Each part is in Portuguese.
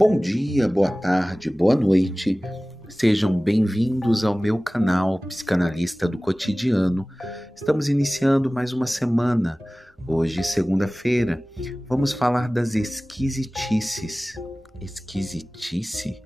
Bom dia, boa tarde, boa noite. Sejam bem-vindos ao meu canal Psicanalista do Cotidiano. Estamos iniciando mais uma semana. Hoje, segunda-feira, vamos falar das esquisitices. Esquisitice?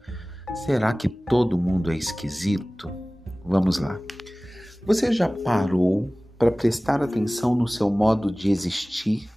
Será que todo mundo é esquisito? Vamos lá. Você já parou para prestar atenção no seu modo de existir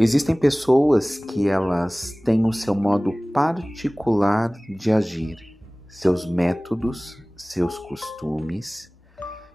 Existem pessoas que elas têm o seu modo particular de agir, seus métodos, seus costumes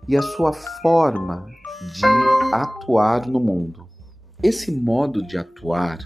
e a sua forma de atuar no mundo. Esse modo de atuar,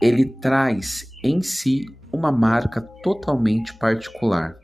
ele traz em si uma marca totalmente particular.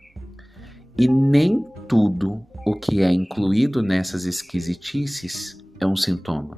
E nem tudo o que é incluído nessas esquisitices é um sintoma.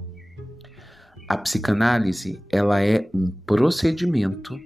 A psicanálise, ela é um procedimento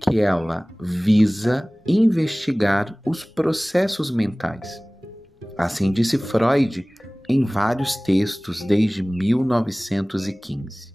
que ela visa investigar os processos mentais. Assim disse Freud em vários textos desde 1915.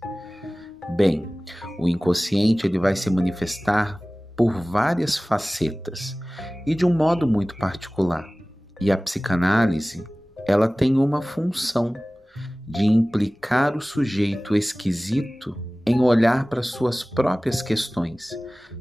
Bem, o inconsciente ele vai se manifestar por várias facetas e de um modo muito particular. E a psicanálise, ela tem uma função de implicar o sujeito esquisito em olhar para suas próprias questões,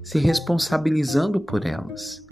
se responsabilizando por elas.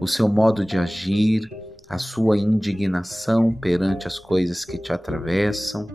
O seu modo de agir, a sua indignação perante as coisas que te atravessam,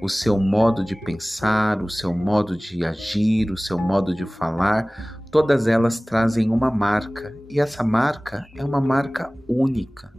o seu modo de pensar, o seu modo de agir, o seu modo de falar, todas elas trazem uma marca e essa marca é uma marca única.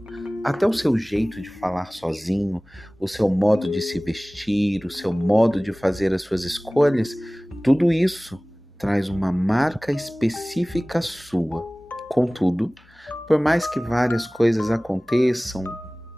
Até o seu jeito de falar sozinho, o seu modo de se vestir, o seu modo de fazer as suas escolhas, tudo isso traz uma marca específica sua. Contudo, por mais que várias coisas aconteçam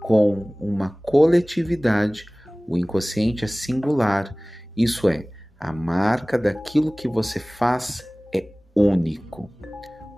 com uma coletividade, o inconsciente é singular, isso é, a marca daquilo que você faz é único.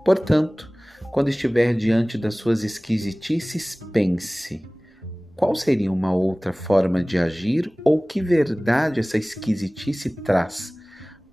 Portanto, quando estiver diante das suas esquisitices, pense: qual seria uma outra forma de agir ou que verdade essa esquisitice traz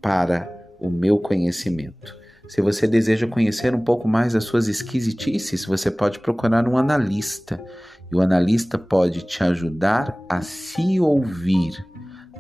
para o meu conhecimento? Se você deseja conhecer um pouco mais das suas esquisitices, você pode procurar um analista. E o analista pode te ajudar a se ouvir,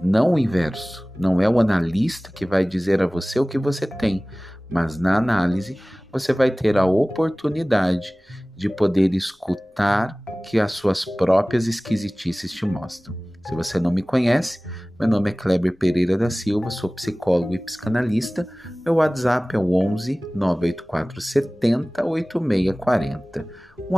não o inverso. Não é o analista que vai dizer a você o que você tem, mas na análise você vai ter a oportunidade de poder escutar que as suas próprias esquisitices te mostram. Se você não me conhece, meu nome é Kleber Pereira da Silva, sou psicólogo e psicanalista. Meu WhatsApp é o 11 984 70 8640. Um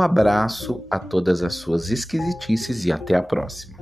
abraço a todas as suas esquisitices e até a próxima.